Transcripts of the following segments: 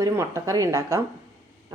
നമുക്കൊരു മുട്ടക്കറി ഉണ്ടാക്കാം.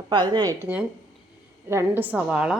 അപ്പോൾ അതിനായിട്ട് ഞാൻ രണ്ട് സവാള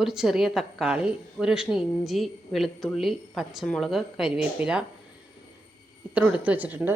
ഒരു ചെറിയ തക്കാളി ഒരു കഷ്ണം ഇഞ്ചി വെളുത്തുള്ളി പച്ചമുളക് കരിവേപ്പില ഇത്ര എടുത്ത് വെച്ചിട്ടുണ്ട്.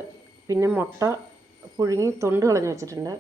പിന്നെ മുട്ട പുഴുങ്ങി തൊണ്ട് കളഞ്ഞ് വെച്ചിട്ടുണ്ട്.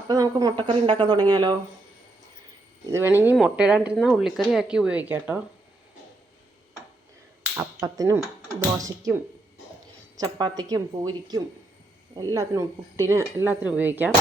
അപ്പോൾ നമുക്ക് മുട്ടക്കറി ഉണ്ടാക്കാൻ തുടങ്ങിയാലോ? ഇത് വേണമെങ്കിൽ മുട്ടയിടാണ്ടിരുന്ന ഉള്ളിക്കറി ആക്കി ഉപയോഗിക്കാം കേട്ടോ. അപ്പത്തിനും ദോശയ്ക്കും ചപ്പാത്തിക്കും പൂരിക്കും എല്ലാത്തിനും പുട്ടിന് എല്ലാത്തിനും ഉപയോഗിക്കാം.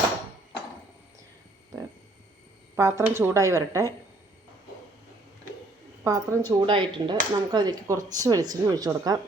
പാത്രം ചൂടായി വരട്ടെ. പാത്രം ചൂടായിട്ടുണ്ട്. നമുക്കതിലേക്ക് കുറച്ച് വെളിച്ചെണ്ണ ഒഴിച്ചു കൊടുക്കാം.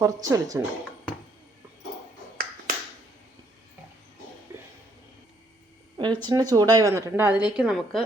കുറച്ച് വെളിച്ചെണ്ണ. വെളിച്ചെണ്ണ ചൂടായി വന്നിട്ടുണ്ട്. അതിലേക്ക് നമുക്ക്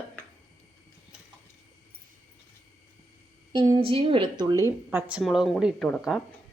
ഇഞ്ചിയും വെളുത്തുള്ളിയും പച്ചമുളകും കൂടി ഇട്ട് കൊടുക്കാം.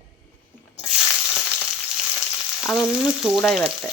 അതൊന്ന് ചൂടായി വരട്ടെ.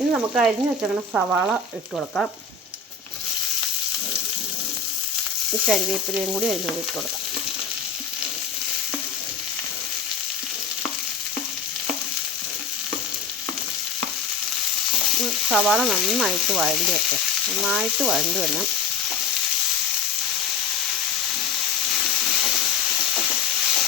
ഇനി നമുക്ക് അരിഞ്ഞ് വെച്ചിരിക്കുന്ന സവാള ഇട്ട് കൊടുക്കാം. ഈ കരിവേപ്പിലയും കൂടി അതിന്റെ കൂടി ഇട്ട് കൊടുക്കാം. സവാള നന്നായിട്ട് വഴണ്ടി വെക്കാം നന്നായിട്ട് വഴണ്ടി വരണം.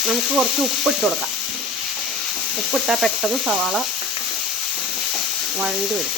നമുക്ക് കുറച്ച് ഉപ്പിട്ട് കൊടുക്കാം. ഉപ്പിട്ടാൽ പെട്ടെന്ന് സവാള വഴണ്ടി വരും.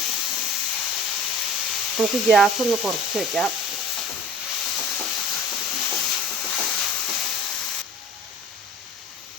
നമുക്ക് ഗ്യാസ് ഒന്ന് കുറച്ച് വയ്ക്കാം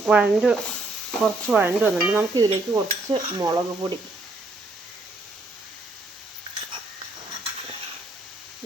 വഴണ്ട് കുറച്ച് വഴണ്ട് വന്നിട്ടുണ്ട്. നമുക്ക് ഇതിലേക്ക് കുറച്ച് മുളക് പൊടി.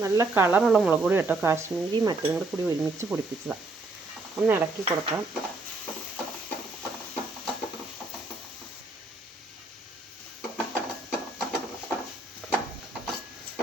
നല്ല കളറുള്ള മുളക് പൊടി കേട്ടോ. കാശ്മീരി മറ്റേ കൂടി ഒരുമിച്ച് പൊടിപ്പിച്ചതാണ് ഒന്ന് ഇളക്കി കൊടുക്കാം.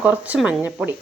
കുറച്ച് മഞ്ഞൾപ്പൊടി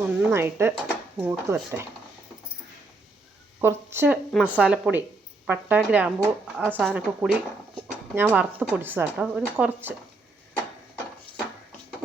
നന്നായിട്ട് മൂത്ത് വരട്ടെ. കുറച്ച് മസാലപ്പൊടി പട്ട ഗ്രാമ്പു ആ സാധനമൊക്കെ കൂടി ഞാൻ വറുത്ത് പൊടിച്ചതാണ് കേട്ടോ. ഒരു കുറച്ച്.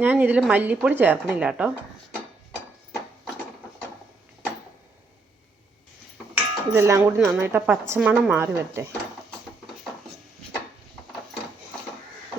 ഞാൻ ഇതിൽ മല്ലിപ്പൊടി ചേർക്കണില്ല കേട്ടോ. ഇതെല്ലാം കൂടി നന്നായിട്ട് പച്ചമണം മാറി വരട്ടെ.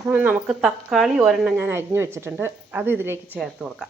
അപ്പം നമുക്ക് തക്കാളി ഒരെണ്ണം ഞാൻ അരിഞ്ഞു വെച്ചിട്ടുണ്ട്. അത് ഇതിലേക്ക് ചേർത്ത് കൊടുക്കാം.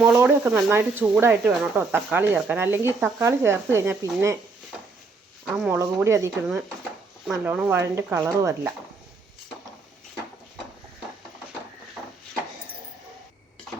മുളകൊടിയൊക്കെ നന്നായിട്ട് ചൂടായിട്ട് വേണം കേട്ടോ തക്കാളി ചേർക്കാൻ. അല്ലെങ്കിൽ തക്കാളി ചേർത്ത് കഴിഞ്ഞാൽ പിന്നെ ആ മുളക് പൊടി അതിൽ കിടന്ന് നല്ലോണം വഴന്റെ കളറ് വരില്ല.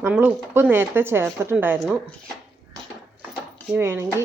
നമ്മൾ ഉപ്പ് നേരത്തെ ചേർത്തിട്ടുണ്ടായിരുന്നു. ഇനി വേണമെങ്കിൽ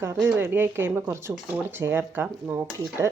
കറി റെഡിയായി കഴിയുമ്പോൾ കുറച്ച് ഉപ്പ് കൂടി ചേർക്കാം. നോക്കിയിട്ട്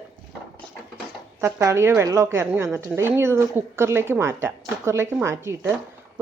തക്കാളിയുടെ വെള്ളമൊക്കെ ഇറങ്ങി വന്നിട്ടുണ്ട്. ഇനി ഇതൊന്ന് കുക്കറിലേക്ക് മാറ്റാം. കുക്കറിലേക്ക് മാറ്റിയിട്ട്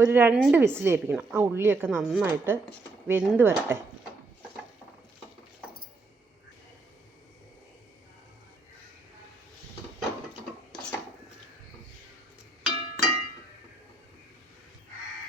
ഒരു രണ്ട് വിസിലേൽപ്പിക്കണം ആ ഉള്ളിയൊക്കെ നന്നായിട്ട് വെന്ത് വരട്ടെ.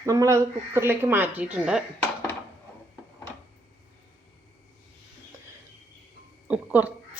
നമ്മളത് കുക്കറിലേക്ക് മാറ്റിയിട്ടുണ്ട്.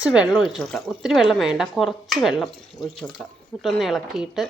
വെള്ളം ഒഴിച്ചു കൊടുക്കാം. ഒത്തിരി വെള്ളം വേണ്ട കുറച്ച് വെള്ളം ഒഴിച്ചു കൊടുക്കാം. എന്നിട്ടൊന്ന് ഇളക്കിയിട്ട്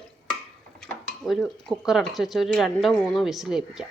ഒരു കുക്കർ അടച്ച് വെച്ച് ഒരു രണ്ടോ മൂന്നോ വിസിൽ ഏൽപ്പിക്കാം.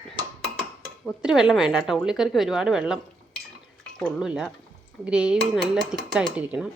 ഒത്തിരി വെള്ളം വേണ്ട കേട്ടോ. ഉള്ളിക്കറിക്ക് ഒരുപാട് വെള്ളം കൊള്ളില്ല ഗ്രേവി നല്ല തിക്കായിട്ടിരിക്കണം.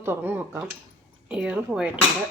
കുക്കറൊന്ന് തുറന്ന് നോക്കാം എയർ പോയിട്ടുണ്ട്.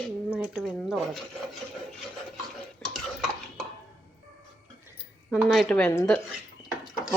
നന്നായിട്ട് വെന്ത് ഉടക്കും നന്നായിട്ട് വെന്ത്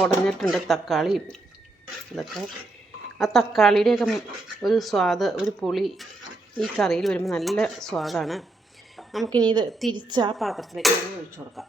ഉടഞ്ഞിട്ടുണ്ട് തക്കാളി ഇതൊക്കെ. ആ തക്കാളിയുടെയൊക്കെ ഒരു സ്വാദ് ഒരു പുളി ഈ കറിയിൽ വരുമ്പോൾ നല്ല സ്വാദാണ്. നമുക്കിനി ഇത് തിരിച്ച് ആ പാത്രത്തിലേക്ക് തന്നെ ഒഴിച്ചു കൊടുക്കാം.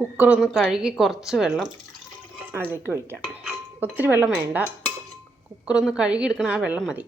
കുക്കറൊന്ന് കഴുകി കുറച്ച് വെള്ളം അതിലേക്ക് ഒഴിക്കാം. ഒത്തിരി വെള്ളം വേണ്ട. കുക്കറൊന്ന് കഴുകി എടുക്കണ ആ വെള്ളം മതി.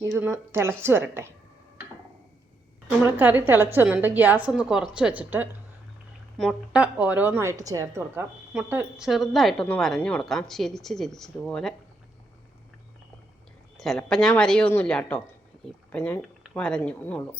ഇതൊന്ന് തിളച്ച് വരട്ടെ. നമ്മുടെ കറി തിളച്ച് വന്നിട്ട് ഗ്യാസ് ഒന്ന് കുറച്ച് വെച്ചിട്ട് മുട്ട ഓരോന്നായിട്ട് ചേർത്ത് കൊടുക്കാം. മുട്ട ചെറുതായിട്ടൊന്ന് വരഞ്ഞു കൊടുക്കാം. ചിരിച്ച് ചിരിച്ചതുപോലെ ചിലപ്പോൾ ഞാൻ വരയൊന്നുമില്ല കേട്ടോ. ഇപ്പം ഞാൻ വരഞ്ഞു എന്നുള്ളൂ.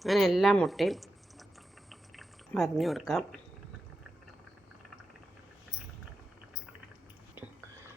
അങ്ങനെ എല്ലാ മുട്ടയും വരഞ്ഞു കൊടുക്കാം.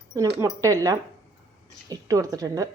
അങ്ങനെ മുട്ടയെല്ലാം ഇട്ട് കൊടുത്തിട്ടുണ്ട്.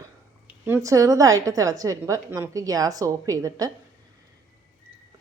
ചെറുതായിട്ട് തിളച്ച് വരുമ്പോൾ നമുക്ക് ഗ്യാസ് ഓഫ് ചെയ്തിട്ട്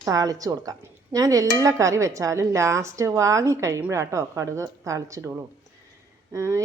താളിച്ച് കൊടുക്കാം. ഞാൻ എല്ലാ കറി വെച്ചാലും ലാസ്റ്റ് വാങ്ങി കഴിയുമ്പോഴാട്ടോ കടുക് താളിച്ചിടുള്ളൂ.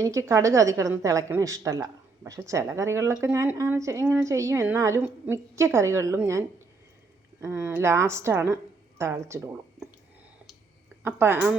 എനിക്ക് കടുക് അതി കിടന്ന് തിളയ്ക്കണ ഇഷ്ടമല്ല പക്ഷെ ചില കറികളിലൊക്കെ ഞാൻ അങ്ങനെ ഇങ്ങനെ ചെയ്യും. എന്നാലും മിക്ക കറികളിലും ഞാൻ ലാസ്റ്റാണ് താളിച്ചിടുള്ളൂ. അപ്പം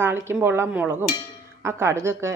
താളിക്കുമ്പോൾ ഉള്ള മുളകും ആ കടുകൊക്കെ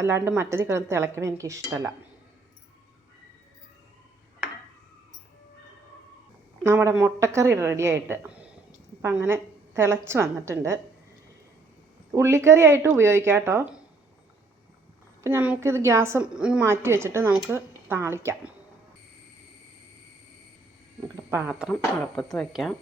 അല്ലാണ്ട് മറ്റേത് കിടന്ന് തിളയ്ക്കണ എനിക്ക് ഇഷ്ടമല്ല നമ്മുടെ മുട്ടക്കറി റെഡിയായിട്ട്. അപ്പം അങ്ങനെ തിളച്ച് വന്നിട്ടുണ്ട്. ഉള്ളിക്കറി ആയിട്ട് ഉപയോഗിക്കാം കേട്ടോ. അപ്പം നമുക്കിത് ഗ്യാസ് മാറ്റി വെച്ചിട്ട് നമുക്ക് താളിക്കാം. നമ്മുടെ പാത്രം അടുപ്പത്ത് വയ്ക്കാം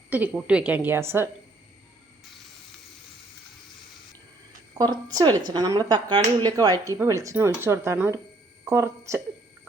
ഇത്തിരി കൂട്ടി വയ്ക്കാം ഗ്യാസ്. കുറച്ച് വെളിച്ചെണ്ണ നമ്മൾ തക്കാളി ഉള്ളിയൊക്കെ വഴറ്റിയപ്പോൾ വെളിച്ചെണ്ണ ഒഴിച്ചു കൊടുത്താണ്. ഒരു കുറച്ച്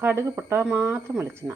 കടുക് പൊട്ടാൻ മാത്രം വെളിച്ചെണ്ണ.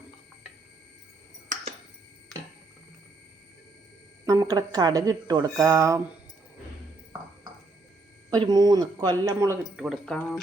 നമുക്കിവിടെ കടുക് ഇട്ട് കൊടുക്കാം. ഒരു മൂന്ന് കൊല്ലമുളക് ഇട്ട് കൊടുക്കാം.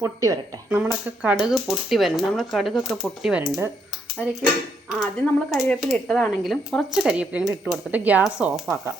പൊട്ടി വരട്ടെ. നമ്മളൊക്കെ കടുക് പൊട്ടി വരുന്നുണ്ട്. നമ്മൾ കടുകൊക്കെ പൊട്ടി വരുന്നുണ്ട്. അതിലേക്ക് ആദ്യം നമ്മൾ കരിവേപ്പില ഇട്ടതാണെങ്കിലും കുറച്ച് കരിവേപ്പില കൂടി ഇട്ട് കൊടുത്തിട്ട് ഗ്യാസ് ഓഫാക്കാം.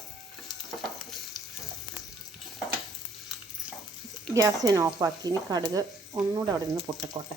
ഗ്യാസ് ഞാൻ ഓഫാക്കി. ഇനി കടുക് ഒന്നുകൂടെ അവിടെ നിന്ന് പൊട്ടിക്കോട്ടെ.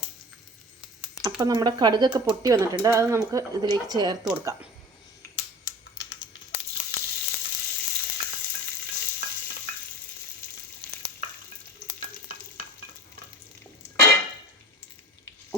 അപ്പം നമ്മുടെ കടുകൊക്കെ പൊട്ടി വന്നിട്ടുണ്ട്. അത് നമുക്ക് ഇതിലേക്ക് ചേർത്ത് കൊടുക്കാം.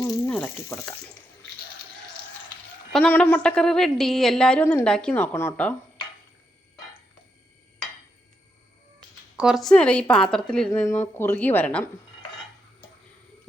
ഒന്ന് ഇളക്കി കൊടുക്കാം. അപ്പം നമ്മുടെ മുട്ടക്കറി റെഡി എല്ലാവരും ഒന്ന് ഉണ്ടാക്കി നോക്കണം കേട്ടോ. കുറച്ച് നേരം ഈ പാത്രത്തിലിരുന്ന് കുറുകി വരണം.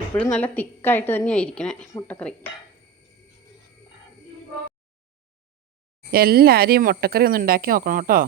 ഇപ്പോഴും നല്ല തിക്കായിട്ട് തന്നെയായിരിക്കണേ മുട്ടക്കറി. എല്ലാവരും മുട്ടക്കറി ഒന്ന് ഉണ്ടാക്കി നോക്കണം കേട്ടോ.